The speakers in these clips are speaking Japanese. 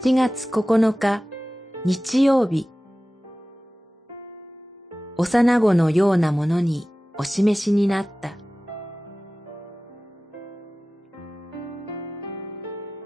7月9日日曜日。幼子のようなものにお示しになった。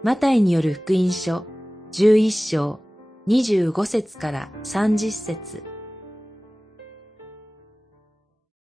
マタイによる福音書11章25節から30節。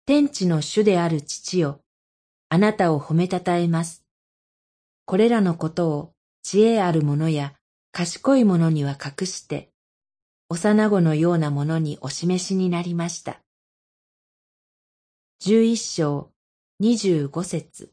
天地の主である父よ、あなたを褒めたたえます。これらのことを知恵ある者や賢い者には隠して、幼子のようなものにお示しになりました。十一章二十五節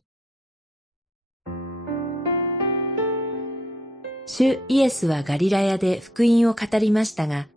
主イエスはガリラヤで福音を語りましたが、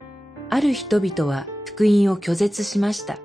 ある人々は福音を拒絶しました。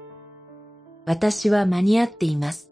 私は間に合っています。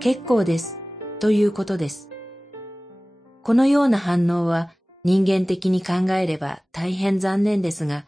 結構です。ということです。このような反応は人間的に考えれば大変残念ですが、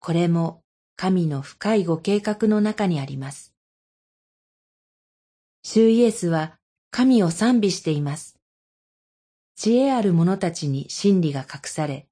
これも神の深いご計画の中にあります。主イエスは神を賛美しています。知恵ある者たちに真理が隠され、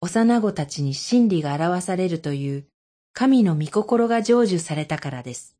幼子たちに真理が表されるという神の御心が成就されたからです。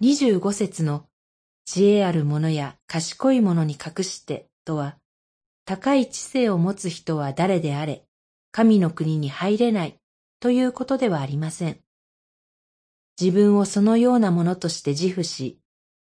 25節の知恵ある者や賢い者に隠してとは、高い知性を持つ人は誰であれ、神の国に入れないということではありません。自分をそのようなものとして自負し、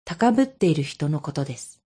高ぶっている人のことです。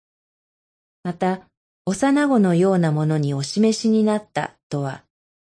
また、幼子のようなものにお示しになったとは、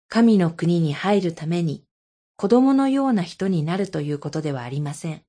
神の国に入るために子供のような人になるということではありません。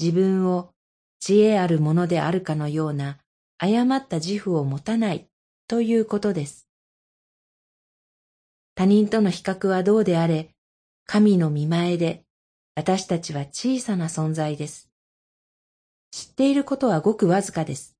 自分を知恵あるものであるかのような誤った自負を持たないということです。他人との比較はどうであれ、神の見前で私たちは小さな存在です。知っていることはごくわずかです。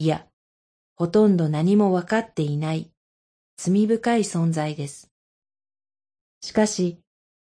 いや、ほとんど何もわかっていない罪深い存在です。しかし、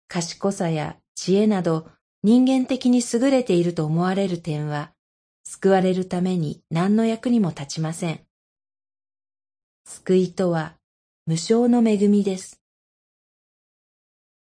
賢さや知恵など人間的に優れていると思われる点は救われるために何の役にも立ちません。救いとは無償の恵みです。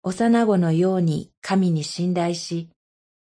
幼子のように神に信頼し、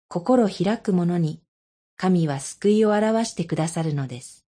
心開く者に神は救いを表してくださるのです。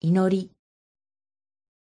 祈り。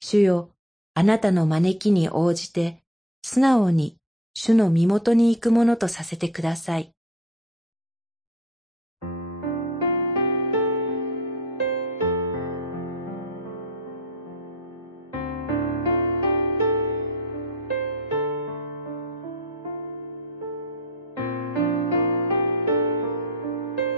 主よ、あなたの招きに応じて、素直に主の身元に行くものとさせてください。